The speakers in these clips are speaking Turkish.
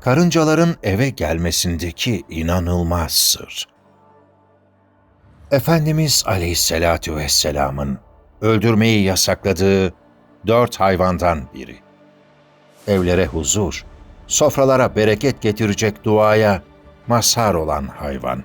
Karıncaların eve gelmesindeki inanılmaz sır. Efendimiz Aleyhisselatü Vesselam'ın öldürmeyi yasakladığı dört hayvandan biri. Evlere huzur, sofralara bereket getirecek duaya mazhar olan hayvan.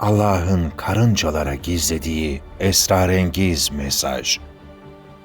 Allah'ın karıncalara gizlediği esrarengiz mesaj.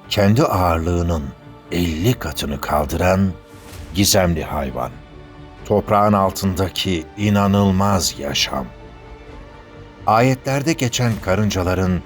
Kendi ağırlığının elli katını kaldıran gizemli hayvan. Toprağın altındaki inanılmaz yaşam. Ayetlerde geçen karıncaların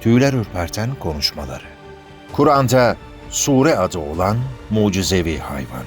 tüyler ürperten konuşmaları. Kur'an'da sure adı olan mucizevi hayvan.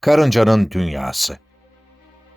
Karıncanın Dünyası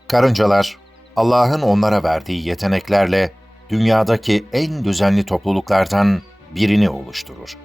Karıncalar, Allah'ın onlara verdiği yeteneklerle dünyadaki en düzenli topluluklardan birini oluşturur.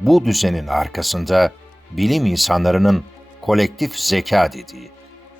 Bu düzenin arkasında bilim insanlarının kolektif zeka dediği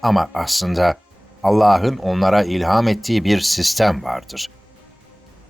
ama aslında Allah'ın onlara ilham ettiği bir sistem vardır.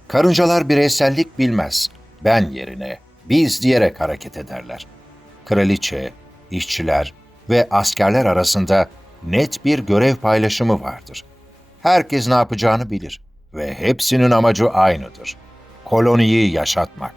Karıncalar bireysellik bilmez, ben yerine, biz diyerek hareket ederler. Kraliçe, işçiler ve askerler arasında net bir görev paylaşımı vardır. Herkes ne yapacağını bilir ve hepsinin amacı aynıdır. Koloniyi yaşatmak,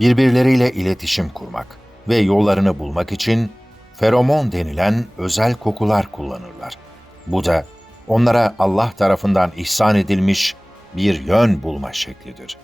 birbirleriyle iletişim kurmak ve yollarını bulmak için feromon denilen özel kokular kullanırlar. Bu da onlara Allah tarafından ihsan edilmiş bir yön bulma şeklidir.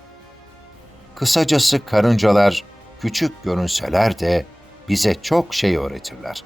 Kısacası karıncalar küçük görünseler de bize çok şey öğretirler.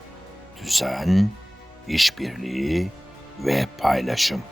Düzen, işbirliği ve paylaşım.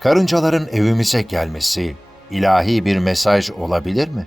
Karıncaların evimize gelmesi ilahi bir mesaj olabilir mi?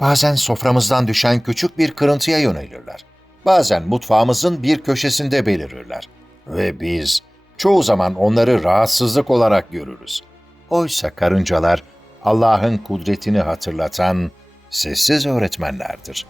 Bazen soframızdan düşen küçük bir kırıntıya yönelirler. Bazen mutfağımızın bir köşesinde belirirler. Ve biz çoğu zaman onları rahatsızlık olarak görürüz. Oysa karıncalar Allah'ın kudretini hatırlatan sessiz öğretmenlerdir.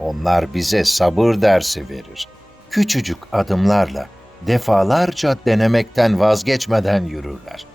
Onlar bize sabır dersi verir. Küçücük adımlarla defalarca denemekten vazgeçmeden yürürler.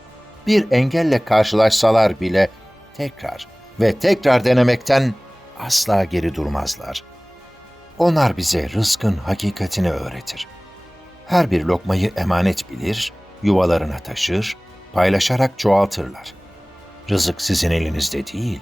Bir engelle karşılaşsalar bile tekrar ve tekrar denemekten asla geri durmazlar. Onlar bize rızkın hakikatini öğretir. Her bir lokmayı emanet bilir, yuvalarına taşır, paylaşarak çoğaltırlar. Rızık sizin elinizde değil,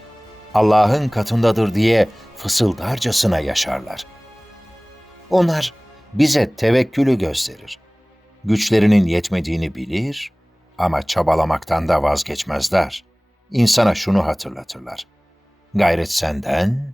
Allah'ın katındadır diye fısıldarcasına yaşarlar. Onlar bize tevekkülü gösterir. Güçlerinin yetmediğini bilir ama çabalamaktan da vazgeçmezler. İnsana şunu hatırlatırlar. Gayret senden,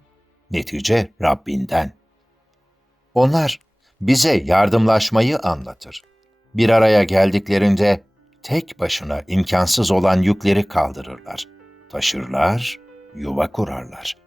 netice Rabbinden. Onlar bize yardımlaşmayı anlatır. Bir araya geldiklerinde tek başına imkansız olan yükleri kaldırırlar. Taşırlar, yuva kurarlar.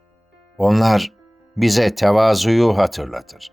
Onlar bize tevazuyu hatırlatır.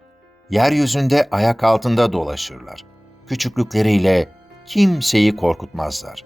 Yeryüzünde ayak altında dolaşırlar. Küçüklükleriyle kimseyi korkutmazlar.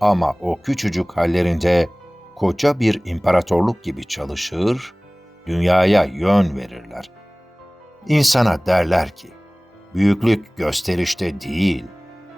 Ama o küçücük hallerinde koca bir imparatorluk gibi çalışır, dünyaya yön verirler. İnsana derler ki, büyüklük gösterişte değil,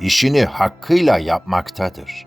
işini hakkıyla yapmaktadır.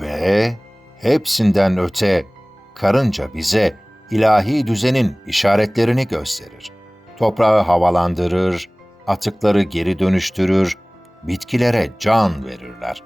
Ve hepsinden öte karınca bize ilahi düzenin işaretlerini gösterir. Toprağı havalandırır, atıkları geri dönüştürür, bitkilere can verirler.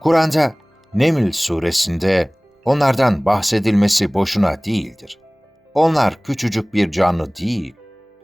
Kur'an'da Neml suresinde onlardan bahsedilmesi boşuna değildir. Onlar küçücük bir canlı değil,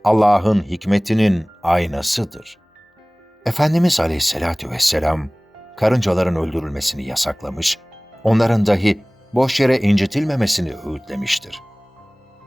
Allah'ın hikmetinin aynasıdır. Efendimiz Aleyhisselatü Vesselam, karıncaların öldürülmesini yasaklamış, onların dahi boş yere incitilmemesini öğütlemiştir.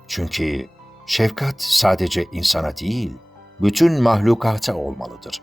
Çünkü şefkat sadece insana değil, bütün mahlukata olmalıdır.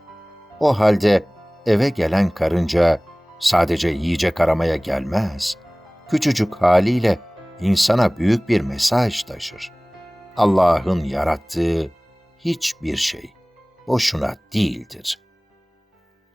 O halde eve gelen karınca sadece yiyecek aramaya gelmez. Küçücük haliyle insana büyük bir mesaj taşır. Allah'ın yarattığı hiçbir şey boşuna değildir.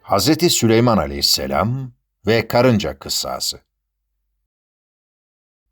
Hz. Süleyman aleyhisselam ve karınca kıssası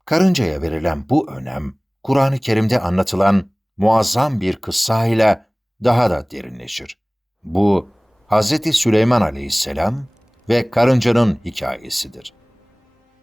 Karıncaya verilen bu önem, Kur'an-ı Kerim'de anlatılan muazzam bir kıssayla daha da derinleşir. Bu, Hz. Süleyman aleyhisselam ve karıncanın hikayesidir.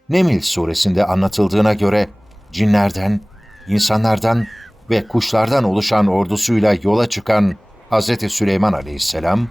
Nemil suresinde anlatıldığına göre cinlerden, insanlardan ve kuşlardan oluşan ordusuyla yola çıkan Hz. Süleyman aleyhisselam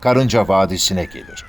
Karınca Vadisi'ne gelir.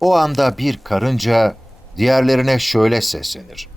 O anda bir karınca diğerlerine şöyle seslenir.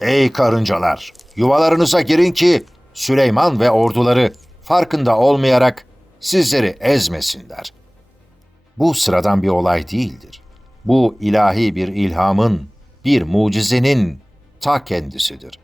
Ey karıncalar! Yuvalarınıza girin ki Süleyman ve orduları farkında olmayarak sizleri ezmesinler. Bu sıradan bir olay değildir. Bu ilahi bir ilhamın, bir mucizenin ta kendisidir.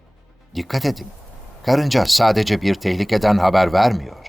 Dikkat edin, karınca sadece bir tehlikeden haber vermiyor.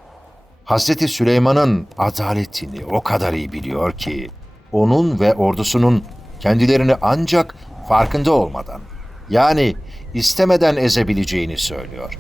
Hazreti Süleyman'ın adaletini o kadar iyi biliyor ki, onun ve ordusunun kendilerini ancak farkında olmadan, yani istemeden ezebileceğini söylüyor.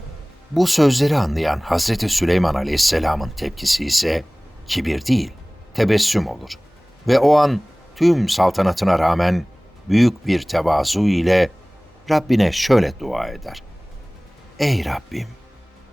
Bu sözleri anlayan Hazreti Süleyman Aleyhisselam'ın tepkisi ise kibir değil, tebessüm olur. Ve o an tüm saltanatına rağmen büyük bir tevazu ile Rabbine şöyle dua eder. Ey Rabbim!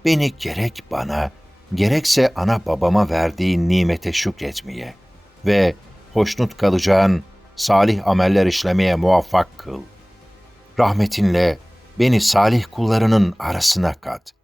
Beni gerek bana, gerekse ana babama verdiğin nimete şükretmeye ve hoşnut kalacağın salih ameller işlemeye muvaffak kıl. Rahmetinle beni salih kullarının arasına kat.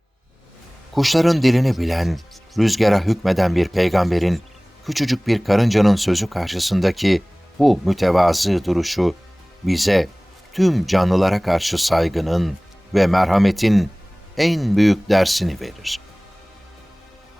Kuşların dilini bilen, rüzgara hükmeden bir peygamberin, küçücük bir karıncanın sözü karşısındaki bu mütevazı duruşu bize tüm canlılara karşı saygının ve merhametin en büyük dersini verir.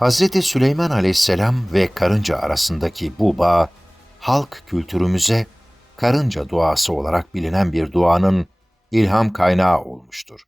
Hz. Süleyman aleyhisselam ve karınca arasındaki bu bağ, halk kültürümüze karınca duası olarak bilinen bir duanın ilham kaynağı olmuştur.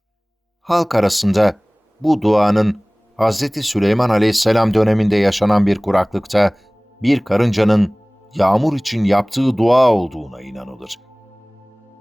Halk arasında bu duanın Hz. Süleyman aleyhisselam döneminde yaşanan bir kuraklıkta bir karıncanın yağmur için yaptığı dua olduğuna inanılır.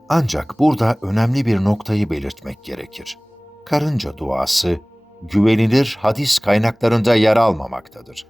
Ancak burada önemli bir noktayı belirtmek gerekir. Karınca duası, güvenilir hadis kaynaklarında yer almamaktadır.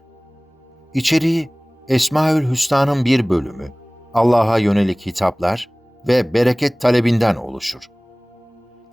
İçeriği, Esmaül Hüsna'nın bir bölümü, Allah'a yönelik hitaplar ve bereket talebinden oluşur.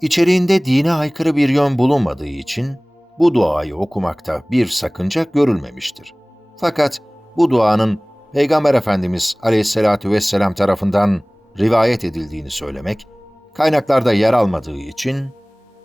İçeriğinde dine aykırı bir yön bulunmadığı için bu duayı okumakta bir sakınca görülmemiştir. Fakat bu duanın Peygamber Efendimiz aleyhissalatü vesselam tarafından rivayet edildiğini söylemek, kaynaklarda yer almadığı için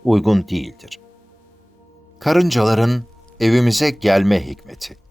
uygun değildir. Karıncaların evimize gelme hikmeti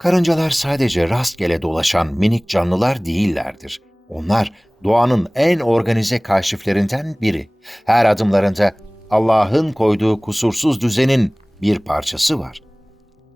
Karıncalar sadece rastgele dolaşan minik canlılar değillerdir. Onlar doğanın en organize kaşiflerinden biri. Her adımlarında Allah'ın koyduğu kusursuz düzenin bir parçası var.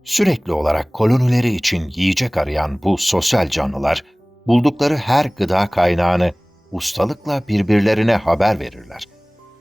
Sürekli olarak kolonileri için yiyecek arayan bu sosyal canlılar, buldukları her gıda kaynağını ustalıkla birbirlerine haber verirler.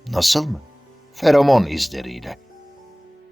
Nasıl mı? Feromon izleriyle.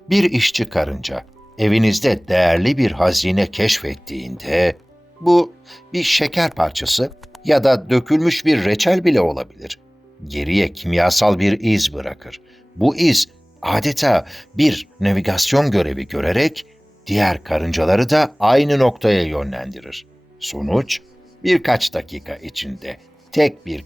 Bir işçi karınca, evinizde değerli bir hazine keşfettiğinde, bu bir şeker parçası ya da dökülmüş bir reçel bile olabilir. Geriye kimyasal bir iz bırakır. Bu iz adeta bir navigasyon görevi görerek diğer karıncaları da aynı noktaya yönlendirir. Sonuç birkaç dakika içinde tek bir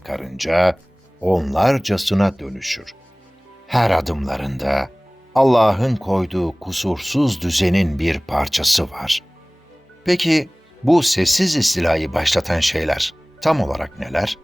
karınca onlarcasına dönüşür. Her adımlarında Allah'ın koyduğu kusursuz düzenin bir parçası var. Peki bu sessiz istilayı başlatan şeyler tam olarak neler?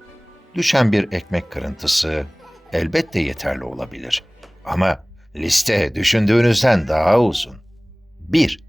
Düşen bir ekmek kırıntısı elbette yeterli olabilir. Ama liste düşündüğünüzden daha uzun. 1.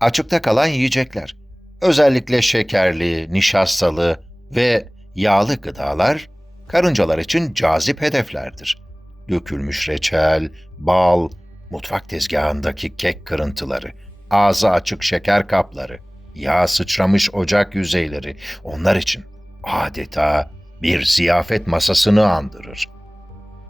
Açıkta kalan yiyecekler. Özellikle şekerli, nişastalı ve yağlı gıdalar karıncalar için cazip hedeflerdir. Dökülmüş reçel, bal, mutfak tezgahındaki kek kırıntıları, ağzı açık şeker kapları, yağ sıçramış ocak yüzeyleri onlar için adeta bir ziyafet masasını andırır.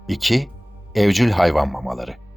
2. Evcil hayvan mamaları.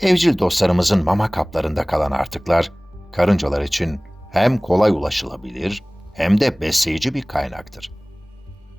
Evcil dostlarımızın mama kaplarında kalan artıklar, karıncalar için hem kolay ulaşılabilir hem de besleyici bir kaynaktır.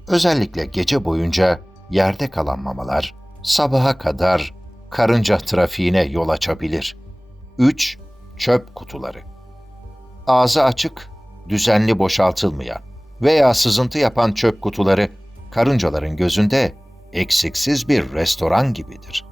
Özellikle gece boyunca yerde kalan mamalar sabaha kadar karınca trafiğine yol açabilir. 3. Çöp kutuları. Ağzı açık, düzenli boşaltılmayan veya sızıntı yapan çöp kutuları karıncaların gözünde eksiksiz bir restoran gibidir.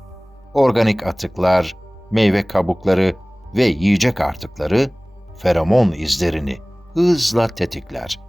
Organik atıklar, meyve kabukları ve yiyecek artıkları feromon izlerini hızla tetikler.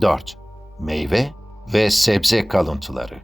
4. Meyve ve sebze kalıntıları.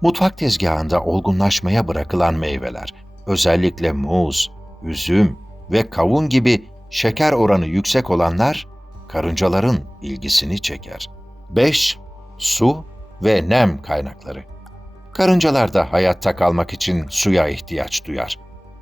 Mutfak tezgahında olgunlaşmaya bırakılan meyveler, özellikle muz, üzüm ve kavun gibi şeker oranı yüksek olanlar karıncaların ilgisini çeker. 5. Su ve nem kaynakları. Karıncalar da hayatta kalmak için suya ihtiyaç duyar.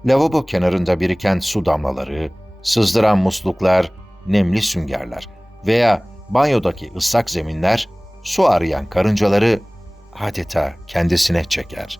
Lavabo kenarında biriken su damlaları, sızdıran musluklar, nemli süngerler veya banyodaki ıslak zeminler su arayan karıncaları adeta kendisine çeker.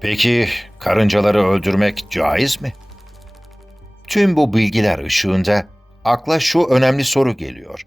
Peki karıncaları öldürmek caiz mi? Tüm bu bilgiler ışığında akla şu önemli soru geliyor.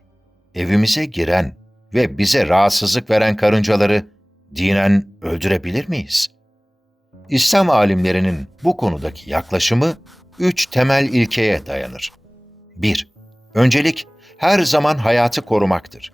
Evimize giren ve bize rahatsızlık veren karıncaları dinen öldürebilir miyiz? İslam alimlerinin bu konudaki yaklaşımı üç temel ilkeye dayanır. 1. Öncelik her zaman hayatı korumaktır.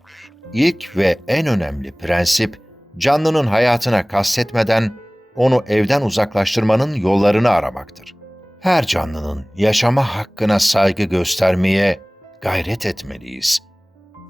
İlk ve en önemli prensip, canlının hayatına kastetmeden onu evden uzaklaştırmanın yollarını aramaktır. Her canlının yaşama hakkına saygı göstermeye gayret etmeliyiz.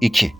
2.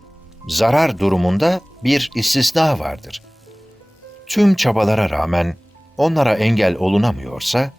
Zarar durumunda bir istisna vardır. Tüm çabalara rağmen onlara engel olunamıyorsa,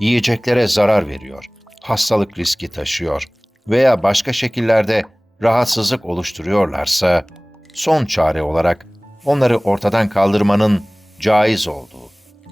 yiyeceklere zarar veriyor, hastalık riski taşıyor veya başka şekillerde rahatsızlık oluşturuyorlarsa, son çare olarak onları ortadan kaldırmanın caiz olduğu,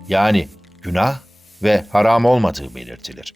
yani günah ve haram olmadığı belirtilir.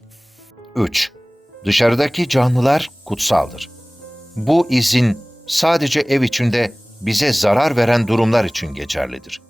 3. Dışarıdaki canlılar kutsaldır. Bu izin sadece ev içinde bize zarar veren durumlar için geçerlidir.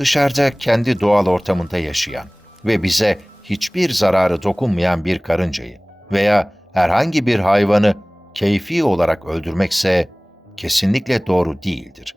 Dışarıda kendi doğal ortamında yaşayan ve bize hiçbir zararı dokunmayan bir karıncayı veya herhangi bir hayvanı keyfi olarak öldürmekse kesinlikle doğru değildir.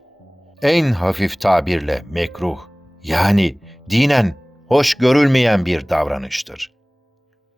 En hafif tabirle mekruh, yani dinen hoş görülmeyen bir davranıştır.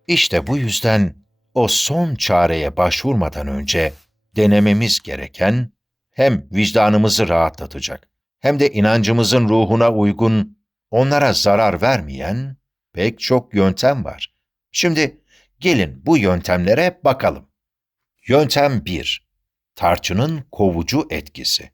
İşte bu yüzden o son çareye başvurmadan önce denememiz gereken hem vicdanımızı rahatlatacak hem de inancımızın ruhuna uygun, onlara zarar vermeyen pek çok yöntem var. Şimdi gelin bu yöntemlere bakalım. Yöntem 1. Tarçının kovucu etkisi.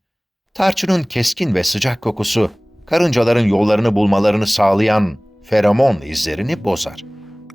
Tarçının keskin ve sıcak kokusu karıncaların yollarını bulmalarını sağlayan feromon izlerini bozar.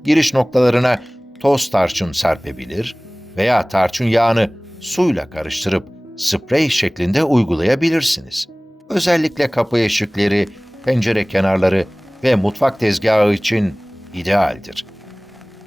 Giriş noktalarına toz tarçın serpebilir veya tarçın yağını suyla karıştırıp sprey şeklinde uygulayabilirsiniz. Özellikle kapı eşikleri, pencere kenarları ve mutfak tezgahı için idealdir.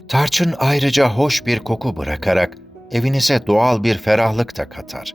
Tarçın ayrıca hoş bir koku bırakarak evinize doğal bir ferahlık da katar.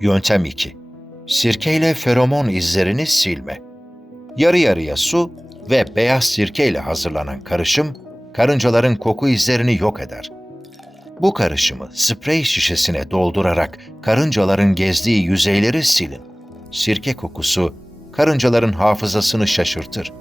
Yöntem 2. Sirkeyle feromon izlerini silme. Yarı yarıya su ve beyaz sirkeyle hazırlanan karışım, karıncaların koku izlerini yok eder. Bu karışımı sprey şişesine doldurarak karıncaların gezdiği yüzeyleri silin. Sirke kokusu karıncaların hafızasını şaşırtır.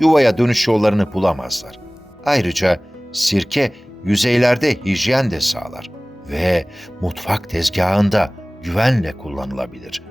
Yuvaya dönüş yollarını bulamazlar. Ayrıca sirke yüzeylerde hijyen de sağlar ve mutfak tezgahında güvenle kullanılabilir.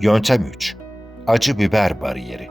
Yöntem 3. Acı biber bariyeri.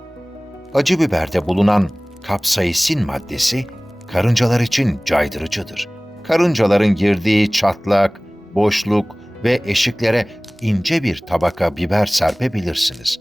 Acı biberde bulunan kapsaisin maddesi karıncalar için caydırıcıdır. Karıncaların girdiği çatlak, boşluk ve eşiklere ince bir tabaka biber serpebilirsiniz.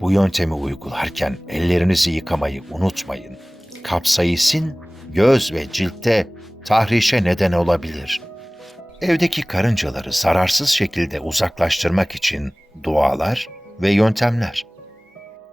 Bu yöntemi uygularken ellerinizi yıkamayı unutmayın. Kapsaisin göz ve ciltte tahrişe neden olabilir. Evdeki karıncaları zararsız şekilde uzaklaştırmak için dualar ve yöntemler.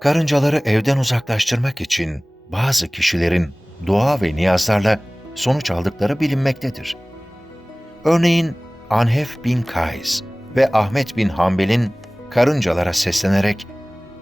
Karıncaları evden uzaklaştırmak için bazı kişilerin dua ve niyazlarla sonuç aldıkları bilinmektedir. Örneğin Anhef bin Kays ve Ahmet bin Hanbel'in karıncalara seslenerek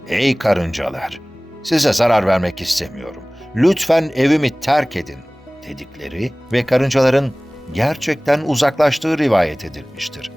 ''Ey karıncalar, size zarar vermek istemiyorum. Lütfen evimi terk edin.'' dedikleri ve karıncaların gerçekten uzaklaştığı rivayet edilmiştir.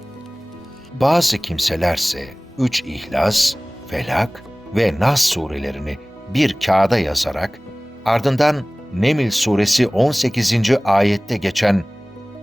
Bazı kimselerse üç İhlas, Felak ve Nas surelerini bir kağıda yazarak ardından Nemil suresi 18. ayette geçen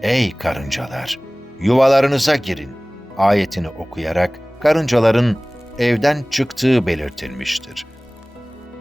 Ey karıncalar! Yuvalarınıza girin ayetini okuyarak karıncaların evden çıktığı belirtilmiştir.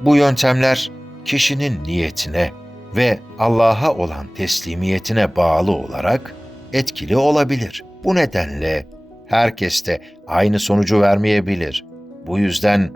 Bu yöntemler kişinin niyetine ve Allah'a olan teslimiyetine bağlı olarak etkili olabilir. Bu nedenle herkes de aynı sonucu vermeyebilir. Bu yüzden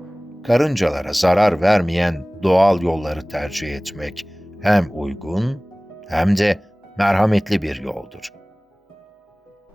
karıncalara zarar vermeyen doğal yolları tercih etmek hem uygun hem de merhametli bir yoldur.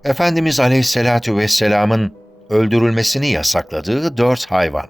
Efendimiz Aleyhisselatü Vesselam'ın öldürülmesini yasakladığı dört hayvan.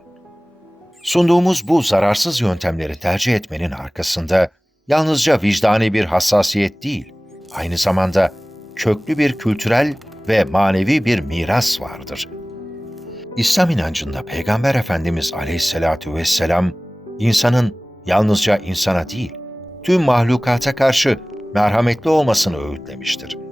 Sunduğumuz bu zararsız yöntemleri tercih etmenin arkasında yalnızca vicdani bir hassasiyet değil, aynı zamanda köklü bir kültürel ve manevi bir miras vardır. İslam inancında Peygamber Efendimiz Aleyhisselatü Vesselam, insanın yalnızca insana değil, tüm mahlukata karşı merhametli olmasını öğütlemiştir.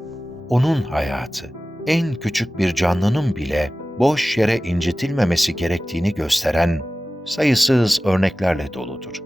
Onun hayatı, en küçük bir canlının bile boş yere incitilmemesi gerektiğini gösteren sayısız örneklerle doludur.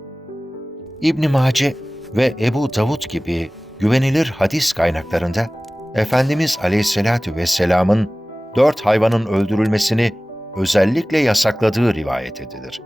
İbn Mace ve Ebu Davud gibi güvenilir hadis kaynaklarında Efendimiz Aleyhisselatü Vesselam'ın dört hayvanın öldürülmesini özellikle yasakladığı rivayet edilir.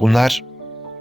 Bunlar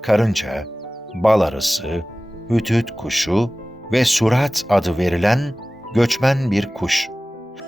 karınca, bal arısı, hütüt kuşu ve surat adı verilen göçmen bir kuş.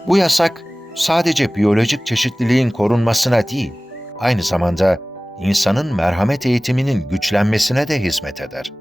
Bu yasak sadece biyolojik çeşitliliğin korunmasına değil, aynı zamanda insanın merhamet eğitiminin güçlenmesine de hizmet eder.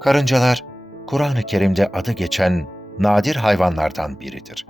Karıncalar, Kur'an-ı Kerim'de adı geçen nadir hayvanlardan biridir.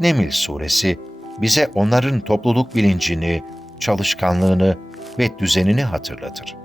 Neml suresi bize onların topluluk bilincini, çalışkanlığını ve düzenini hatırlatır.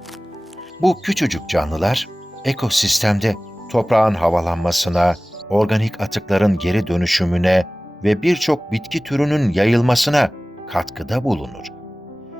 Bu küçücük canlılar ekosistemde toprağın havalanmasına, organik atıkların geri dönüşümüne ve birçok bitki türünün yayılmasına katkıda bulunur.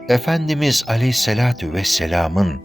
Efendimiz Aleyhisselatü Vesselam'ın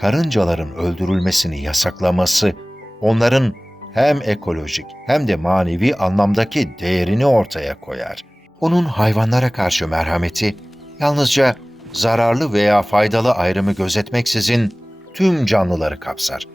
karıncaların öldürülmesini yasaklaması, onların hem ekolojik hem de manevi anlamdaki değerini ortaya koyar. Onun hayvanlara karşı merhameti, yalnızca zararlı veya faydalı ayrımı gözetmeksizin tüm canlıları kapsar.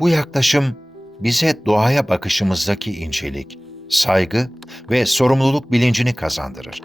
Bu yaklaşım bize doğaya bakışımızdaki incelik, saygı ve sorumluluk bilincini kazandırır.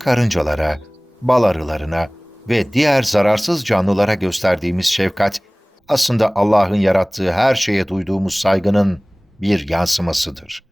Karıncalara, bal arılarına ve diğer zararsız canlılara gösterdiğimiz şefkat, aslında Allah'ın yarattığı her şeye duyduğumuz saygının bir yansımasıdır.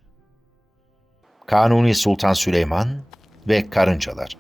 Kanuni Sultan Süleyman ve Karıncalar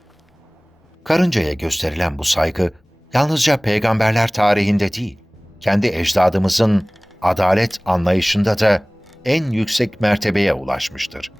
Karıncaya gösterilen bu saygı, yalnızca peygamberler tarihinde değil, kendi ecdadımızın adalet anlayışında da en yüksek mertebeye ulaşmıştır.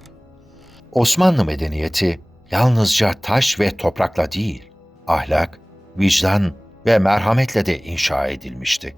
Osmanlı medeniyeti yalnızca taş ve toprakla değil, ahlak, vicdan ve merhametle de inşa edilmişti.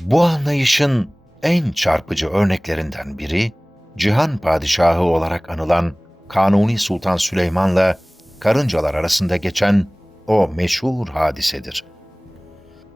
Bu anlayışın en çarpıcı örneklerinden biri, Cihan Padişahı olarak anılan Kanuni Sultan Süleyman'la karıncalar arasında geçen o meşhur hadisedir.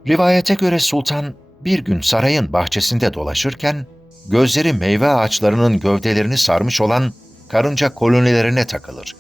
Rivayete göre sultan bir gün sarayın bahçesinde dolaşırken gözleri meyve ağaçlarının gövdelerini sarmış olan karınca kolonilerine takılır.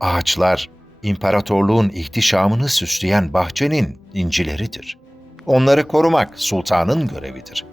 Ağaçlar, imparatorluğun ihtişamını süsleyen bahçenin incileridir. Onları korumak sultanın görevidir.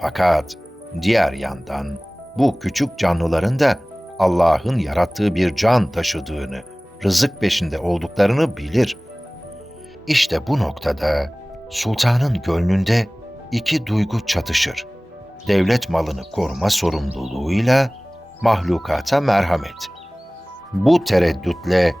Fakat diğer yandan bu küçük canlıların da Allah'ın yarattığı bir can taşıdığını, rızık peşinde olduklarını bilir. İşte bu noktada sultanın gönlünde iki duygu çatışır. Devlet malını koruma sorumluluğuyla mahlukata merhamet. Bu tereddütle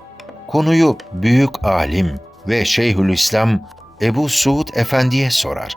konuyu büyük alim ve Şeyhülislam Ebu Suud Efendi'ye sorar.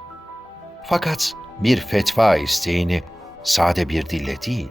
Fakat bir fetva isteğini sade bir dille değil,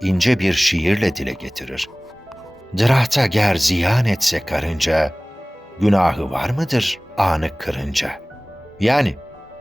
ince bir şiirle dile getirir. Dırahta ger ziyan etse karınca, günahı var mıdır anı kırınca? Yani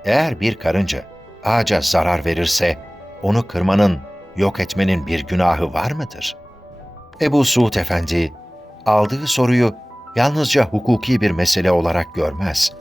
eğer bir karınca ağaca zarar verirse, onu kırmanın, yok etmenin bir günahı var mıdır? Ebu Suud Efendi, aldığı soruyu yalnızca hukuki bir mesele olarak görmez.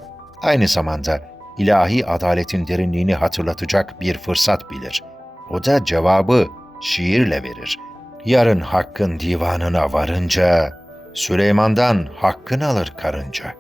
Aynı zamanda ilahi adaletin derinliğini hatırlatacak bir fırsat bilir. O da cevabı şiirle verir. Yarın hakkın divanına varınca, Süleyman'dan hakkını alır karınca.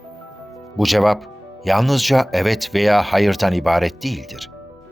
Bu cevap yalnızca evet veya hayırdan ibaret değildir.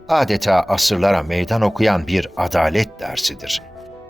Adeta asırlara meydan okuyan bir adalet dersidir.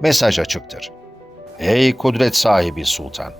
Mesaj açıktır. Ey kudret sahibi sultan!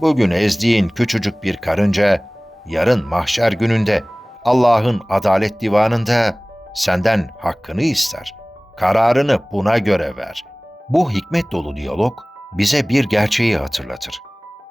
Bugün ezdiğin küçücük bir karınca, yarın mahşer gününde Allah'ın adalet divanında senden hakkını ister. Kararını buna göre ver. Bu hikmet dolu diyalog bize bir gerçeği hatırlatır.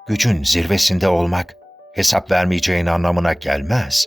Gücün zirvesinde olmak hesap vermeyeceğin anlamına gelmez.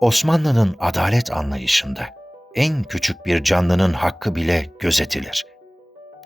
Osmanlı'nın adalet anlayışında en küçük bir canlının hakkı bile gözetilir.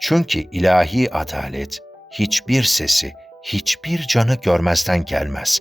Çünkü ilahi adalet hiçbir sesi, hiçbir canı görmezden gelmez.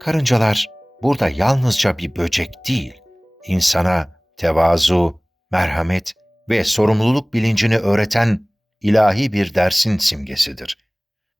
Karıncalar burada yalnızca bir böcek değil, insana tevazu, merhamet ve sorumluluk bilincini öğreten ilahi bir dersin simgesidir.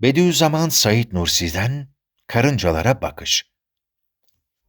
Bediüzzaman Said Nursi'den Karıncalara Bakış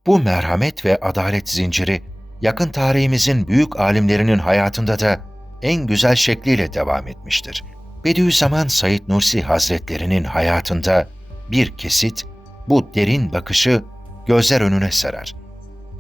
Bu merhamet ve adalet zinciri yakın tarihimizin büyük alimlerinin hayatında da en güzel şekliyle devam etmiştir. Bediüzzaman Said Nursi Hazretlerinin hayatında bir kesit bu derin bakışı gözler önüne serer.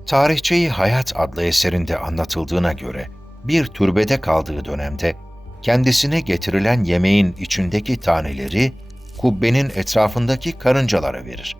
Tarihçeyi Hayat adlı eserinde anlatıldığına göre bir türbede kaldığı dönemde kendisine getirilen yemeğin içindeki taneleri kubbenin etrafındaki karıncalara verir.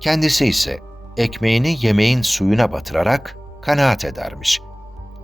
Kendisi ise ekmeğini yemeğin suyuna batırarak kanaat edermiş.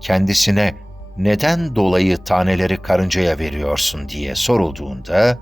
Kendisine neden dolayı taneleri karıncaya veriyorsun diye sorulduğunda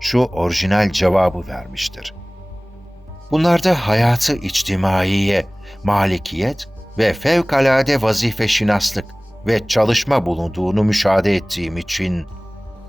şu orijinal cevabı vermiştir. Bunlarda hayatı içtimaiye, malikiyet ve fevkalade vazife şinaslık ve çalışma bulunduğunu müşahede ettiğim için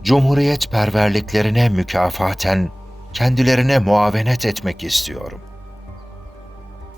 Cumhuriyet perverliklerine mükafaten kendilerine muavenet etmek istiyorum.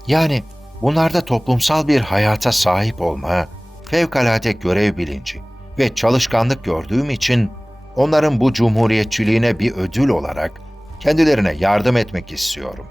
Yani bunlarda toplumsal bir hayata sahip olma, fevkalade görev bilinci ve çalışkanlık gördüğüm için onların bu cumhuriyetçiliğine bir ödül olarak kendilerine yardım etmek istiyorum.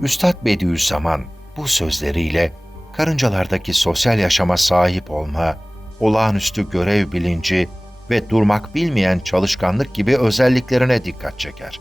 Üstad Bediüzzaman bu sözleriyle karıncalardaki sosyal yaşama sahip olma, olağanüstü görev bilinci ve durmak bilmeyen çalışkanlık gibi özelliklerine dikkat çeker.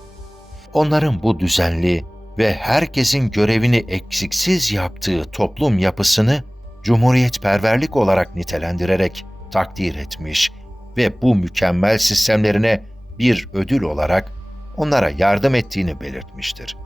Onların bu düzenli ve herkesin görevini eksiksiz yaptığı toplum yapısını cumhuriyetperverlik olarak nitelendirerek takdir etmiş ve bu mükemmel sistemlerine bir ödül olarak onlara yardım ettiğini belirtmiştir.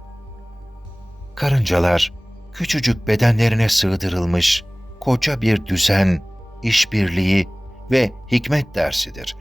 Karıncalar küçücük bedenlerine sığdırılmış koca bir düzen, işbirliği ve hikmet dersidir.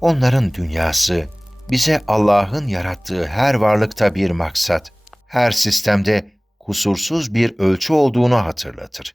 Onların dünyası bize Allah'ın yarattığı her varlıkta bir maksat, her sistemde kusursuz bir ölçü olduğunu hatırlatır.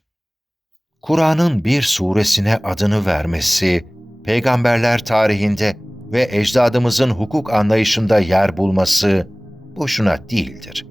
Kur'an'ın bir suresine adını vermesi, peygamberler tarihinde ve ecdadımızın hukuk anlayışında yer bulması boşuna değildir.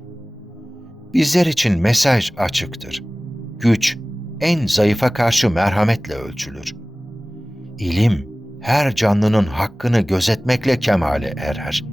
Bizler için mesaj açıktır. Güç en zayıfa karşı merhametle ölçülür. İlim her canlının hakkını gözetmekle kemale erer.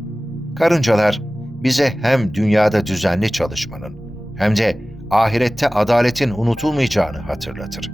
Karıncalar bize hem dünyada düzenli çalışmanın hem de ahirette adaletin unutulmayacağını hatırlatır.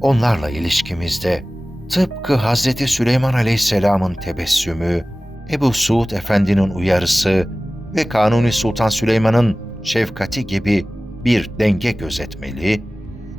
Onlarla ilişkimizde tıpkı Hazreti Süleyman Aleyhisselam'ın tebessümü, Ebu Suud Efendi'nin uyarısı ve Kanuni Sultan Süleyman'ın şefkati gibi bir denge gözetmeli,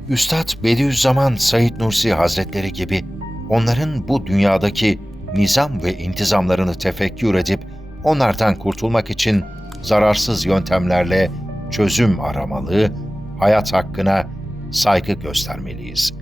Üstad Bediüzzaman Said Nursi Hazretleri gibi onların bu dünyadaki nizam ve intizamlarını tefekkür edip onlardan kurtulmak için zararsız yöntemlerle çözüm aramalı, hayat hakkına saygı göstermeliyiz.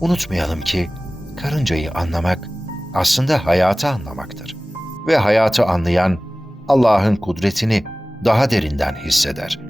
Unutmayalım ki karıncayı anlamak aslında hayatı anlamaktır ve hayatı anlayan Allah'ın kudretini daha derinden hisseder.''